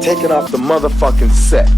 Taking off the motherfucking set.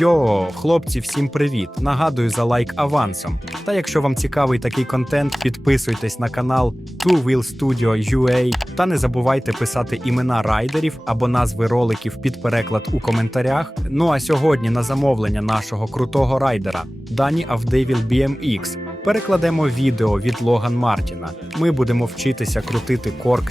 Йо, хлопці, всім привіт! Нагадую за лайк авансом. Та якщо вам цікавий такий контент, підписуйтесь на канал Two Wheel Studio UA та не забувайте писати імена райдерів або назви роликів під переклад у коментарях. Ну а сьогодні на замовлення нашого крутого райдера Дані Авдевіл BMX перекладемо відео від Логан Мартіна. Ми будемо вчитися крутити Корк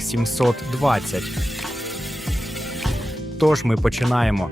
720. Тож ми починаємо.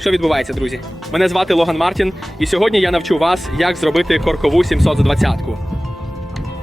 Що відбувається, друзі? Мене звати Логан Мартін, і сьогодні я навчу вас, як зробити коркову 720-ку.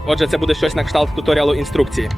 Отже, це буде щось на кшталт туторіалу інструкції.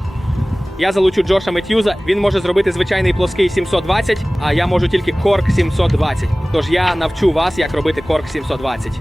Я залучу Джоша Меттьюза, він може зробити звичайний плоский 720, а я можу тільки корк 720. Тож я навчу вас, як робити корк 720.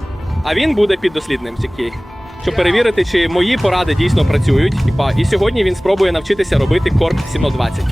А він буде піддослідним тільки. Щоб перевірити, чи мої поради дійсно працюють. І сьогодні він спробує навчитися робити корк 720.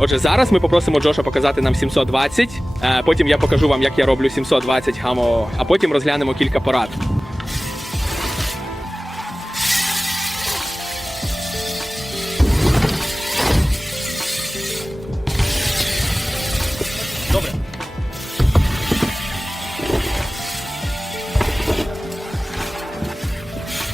Отже, зараз ми попросимо Джоша показати нам 720. Е, Потім я покажу вам, як я роблю 720 гамо, а потім розглянемо кілька порад.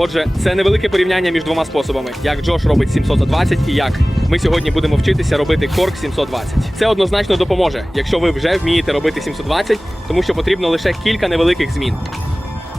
Отже, це невелике порівняння між двома способами: як Джош робить 720 і як ми сьогодні будемо вчитися робити корк 720. Це однозначно допоможе, якщо ви вже вмієте робити 720, тому що потрібно лише кілька невеликих змін,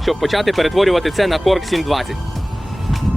щоб почати перетворювати це на корк 720.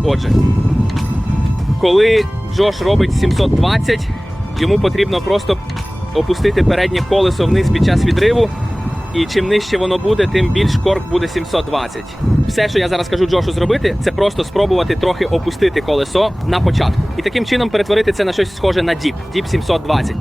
Отже, коли Джош робить 720, йому потрібно просто опустити переднє колесо вниз під час відриву. І чим нижче воно буде, тим більш корк буде 720. Все, що я зараз кажу Джошу зробити, це просто спробувати трохи опустити колесо на початку. І таким чином перетворити це на щось схоже на діп. Діп 720.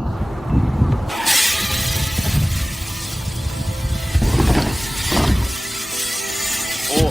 О,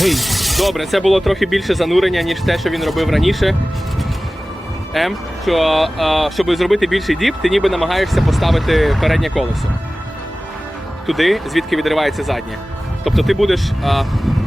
Гей! Добре, це було трохи більше занурення, ніж те, що він робив раніше. М, що щоб зробити більший діп, ти ніби намагаєшся поставити переднє колесо. Туди, звідки відривається заднє. Тобто ти будеш,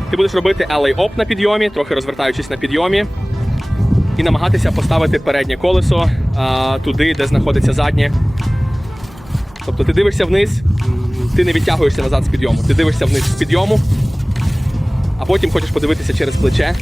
ти будеш робити LA оп на підйомі, трохи розвертаючись на підйомі, і намагатися поставити переднє колесо туди, де знаходиться заднє. Тобто ти дивишся вниз, ти не відтягуєшся назад з підйому, ти дивишся вниз з підйому, а потім хочеш подивитися через плече.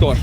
Тож,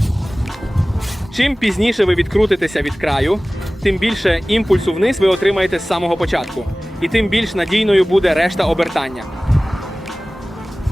чим пізніше ви відкрутитеся від краю, тим більше імпульсу вниз ви отримаєте з самого початку. І тим більш надійною буде решта обертання.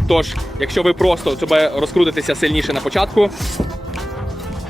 Тож, якщо ви просто себе розкрутитеся сильніше на початку,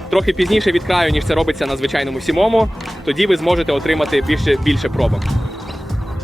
трохи пізніше від краю, ніж це робиться на звичайному сімому, тоді ви зможете отримати більше, більше пробок.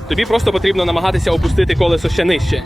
Тобі просто потрібно намагатися опустити колесо ще нижче.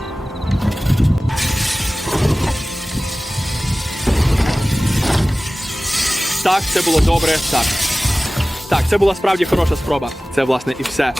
Так, це було добре. Так. Так, це була справді хороша спроба. Це, власне, і все.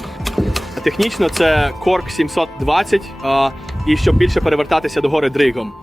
Технічно це корк 720, а, і щоб більше перевертатися до гори дригом,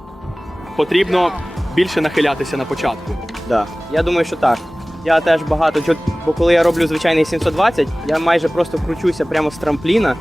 потрібно більше нахилятися на початку. Да. Я думаю, що так. Я теж багато чого, бо коли я роблю звичайний 720, я майже просто кручуся прямо з трампліна.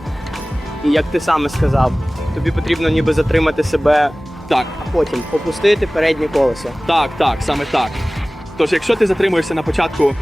І як ти саме сказав, тобі потрібно ніби затримати себе, Так, а потім опустити переднє колесо. так, так, саме так. Тож, якщо ти затримуєшся на початку,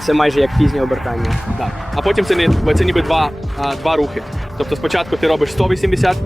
Це майже як пізнє обертання. так, а потім це, не, це ніби два, а, два рухи. Тобто спочатку ти робиш 180,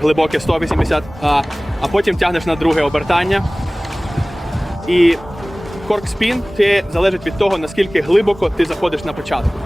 глибоке 180, а, а потім тягнеш на друге обертання. І корк спін ти залежить від того, наскільки глибоко ти заходиш на початку.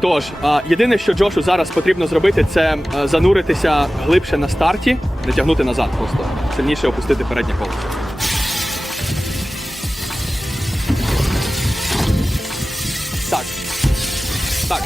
Тож, а, єдине, що Джошу зараз потрібно зробити, це а, зануритися глибше на старті, не тягнути назад просто. Сильніше опустити переднє колесо.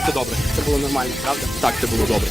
Це добре. Це було нормально, правда? Так, це було добре.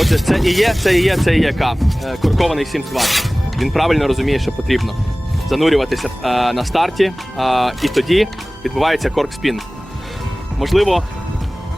Отже, це і є, це і є, це і є кап. Е, Коркований 720. Він правильно розуміє, що потрібно занурюватися е, на старті, е, і тоді відбувається корк спін. Можливо,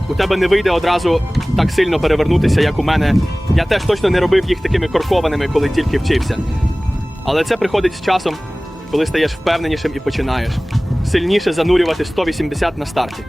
у тебе не вийде одразу так сильно перевернутися, як у мене. Я теж точно не робив їх такими коркованими, коли тільки вчився. Але це приходить з часом, коли стаєш впевненішим і починаєш сильніше занурювати 180 на старті.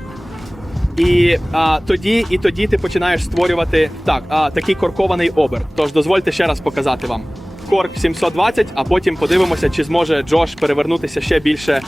І а, тоді, і тоді ти починаєш створювати так, а, такий коркований оберт. Тож дозвольте ще раз показати вам. Корк 720, а потім подивимося, чи зможе Джош перевернутися ще більше.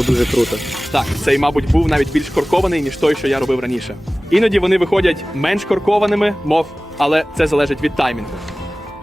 Було дуже круто. Так, цей, мабуть, був навіть більш коркований, ніж той, що я робив раніше. Іноді вони виходять менш коркованими, мов, але це залежить від таймінгу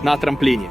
на трампліні.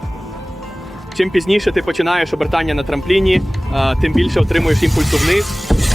Чим пізніше ти починаєш обертання на трампліні, тим більше отримуєш імпульсу вниз,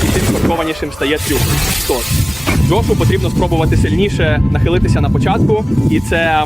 і тим коркованішим стає трюк. Тож, Джошу потрібно спробувати сильніше нахилитися на початку, і це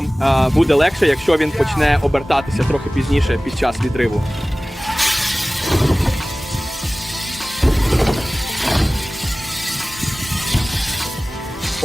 буде легше, якщо він почне обертатися трохи пізніше під час відриву.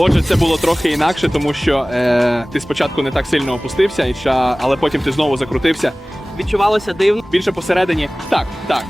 Отже, це було трохи інакше, тому що е, ти спочатку не так сильно опустився, і ще, але потім ти знову закрутився. Відчувалося дивно. Більше посередині. Так, так.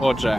Отже,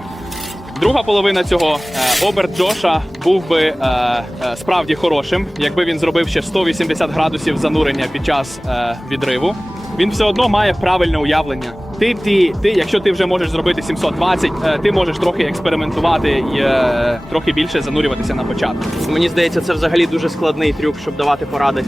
друга половина цього е, оберт Джоша був би е, е, справді хорошим, якби він зробив ще 180 градусів занурення під час е, відриву. Він все одно має правильне уявлення. Ти, ти, ти, якщо ти вже можеш зробити 720, е, ти можеш трохи експериментувати і е, трохи більше занурюватися на початку. Мені здається, це взагалі дуже складний трюк, щоб давати поради.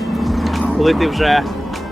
Коли ти вже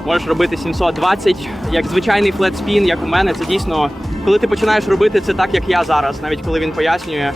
можеш робити 720, як звичайний флетспін, як у мене, це дійсно. Коли ти починаєш робити це так, як я зараз, навіть коли він пояснює,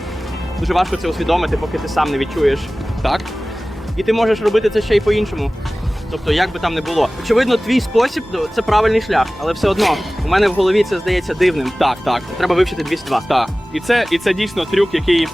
дуже важко це усвідомити, поки ти сам не відчуєш. Так? І ти можеш робити це ще й по-іншому. Тобто, як би там не було. Очевидно, твій спосіб ну, це правильний шлях, але все одно у мене в голові це здається дивним. Так, так. Треба вивчити 202. Так. І це, і це дійсно трюк, який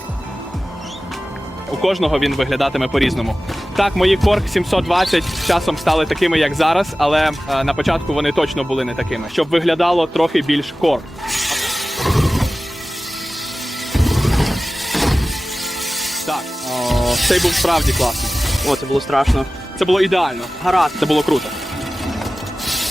у кожного він виглядатиме по-різному. Так, мої корк 720 з часом стали такими, як зараз, але е, на початку вони точно були не такими, щоб виглядало трохи більш корк. Так, о, цей був справді класний. О, це було страшно. Це було ідеально. Гаразд. Це було круто.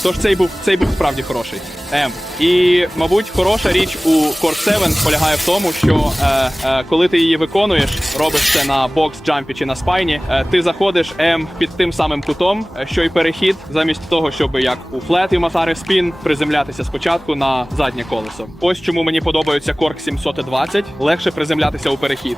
Тож цей був цей був справді хороший. Ем. І, мабуть, хороша річ у Cork 7 полягає в тому, що е, е, коли ти її виконуєш, робиш це на бокс джампі чи на спайні, е, ти заходиш М під тим самим кутом, е, що й перехід, замість того, щоб як у флет і Матари спін приземлятися спочатку на заднє колесо. Ось чому мені подобаються Cork 720, легше приземлятися у перехід.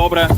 Добре.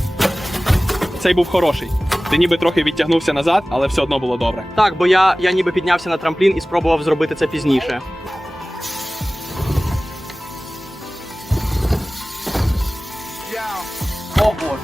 Цей був хороший. Ти ніби трохи відтягнувся назад, але все одно було добре. Так, бо я, я ніби піднявся на трамплін і спробував зробити це пізніше. О боже.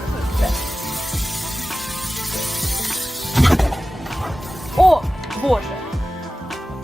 О, Боже!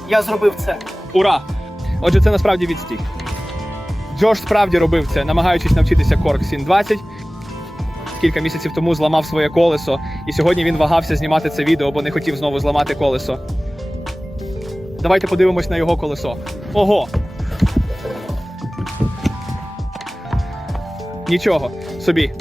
Я зробив це. Ура! Отже, це насправді відстій. Джош справді робив це, намагаючись навчитися Корк 720. Кілька місяців тому зламав своє колесо, і сьогодні він вагався знімати це відео, бо не хотів знову зламати колесо. Давайте подивимось на його колесо. Ого! Нічого собі.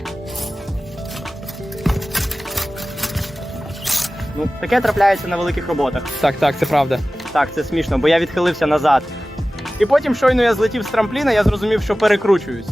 Ну, таке трапляється на великих роботах. Так, так, це правда. Так, це смішно, бо я відхилився назад. І потім, щойно я злетів з трампліна, я зрозумів, що перекручуюсь.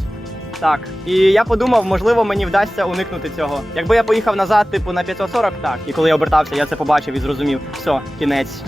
Так. І я подумав, можливо, мені вдасться уникнути цього. Якби я поїхав назад, типу, на 540, так. І коли я обертався, я це побачив і зрозумів. Все, кінець.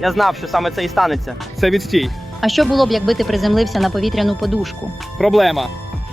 Я знав, що саме це і станеться. Це відстій. А що було б, якби ти приземлився на повітряну подушку? Проблема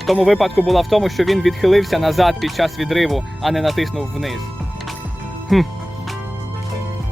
в тому випадку була в тому, що він відхилився назад під час відриву, а не натиснув вниз. Хм.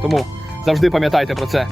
Тому завжди пам'ятайте про це.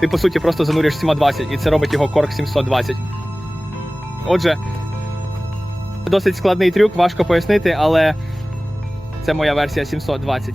Ти, по суті, просто занурюєш 720, і це робить його корк 720. Отже, досить складний трюк, важко пояснити, але Це моя версія 720.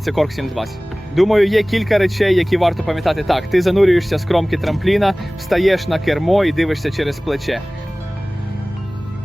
Це корк 720. Думаю, є кілька речей, які варто пам'ятати. Так, ти занурюєшся з кромки трампліна, встаєш на кермо і дивишся через плече.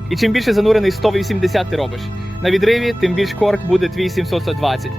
І чим більше занурений 180 ти робиш. На відриві, тим більш корк буде твій 720.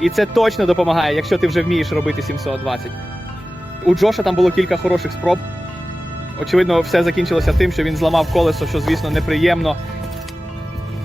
І це точно допомагає, якщо ти вже вмієш робити 720. У Джоша там було кілька хороших спроб. Очевидно, все закінчилося тим, що він зламав колесо, що, звісно, неприємно.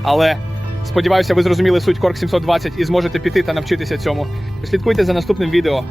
Але сподіваюся, ви зрозуміли суть Корк 720 і зможете піти та навчитися цьому. Слідкуйте за наступним відео.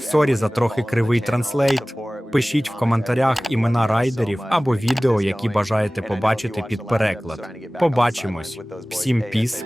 Сорі за трохи кривий транслейт. Пишіть в коментарях імена райдерів або відео, які бажаєте побачити під переклад. Побачимось. Всім піс.